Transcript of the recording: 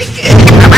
tiene